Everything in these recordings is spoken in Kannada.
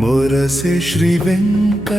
ಮುರಸೆ ಶ್ರೀ ವೆಂಕಟರಮಣನೆಡೆ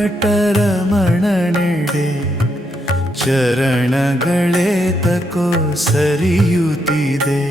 ಚರಣಗಳೇ ತಕೋ ಸರಿಯುತ್ತಿದೆ.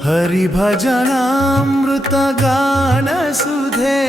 ಹರಿಭಜನಾಮೃತ ಗಾನ ಸುಧೆ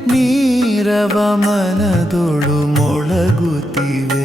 ನೀರವ ಮನದೊಳು ಮೊಳಗುತ್ತಿವೆ.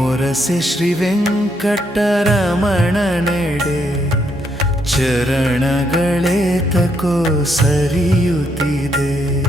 ಮುರಸೆ ಶ್ರೀ ವೆಂಕಟರಮಣನೆಡೆ ಚರಣಗಳೇ ತಕೋ ಸರಿಯುತ್ತಿದೆ.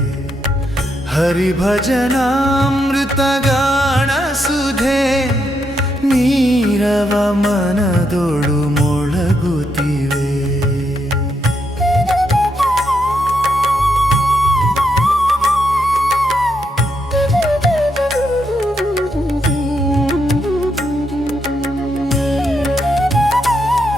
ಹರಿಭಜನಾಮೃತ ಗಾನ ಸುಧೆ ನೀರವ ಮನದೊಳು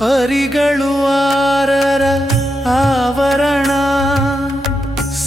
ಅರಿಗಳು ಆರರ ಆವರಣ,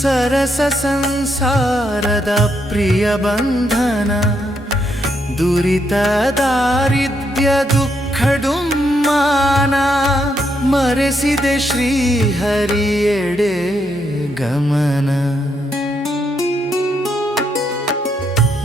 ಸರಸ ಸಂಸಾರದ ಪ್ರಿಯ ಬಂಧನ, ದುರಿತ ದಾರಿದ್ಯ ದುಃಖ ಮಾನ ಮರೆಸಿದೆ ಶ್ರೀಹರಿಯೆಡೆ ಗಮನ.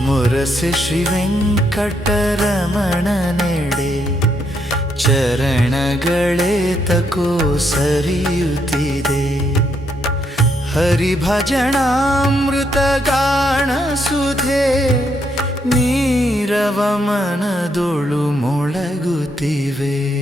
ಮುರಸೆ ಶ್ರೀ ವೆಂಕಟರಮಣನೆಡೆ ಚರಣಗಳೇ ತಕೋ ಸರಿಯುತ್ತಿದೆ. ಹರಿಭಜನಾಮೃತ ಗಾಣ ಸುಧೆ ನೀರವ ಮನದೊಳು ಮೊಳಗುತ್ತಿವೆ.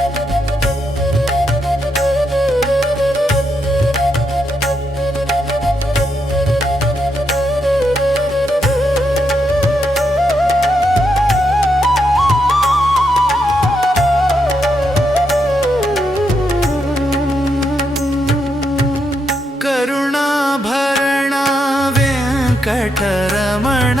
ವೆಂಕಟರಮಣ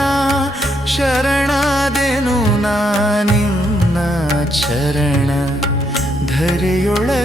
ಶರಣಾದೆನು ನಾನಿನ್ನ ಚರಣ ಧರೆಯೊಳಗುಳಿಯುವ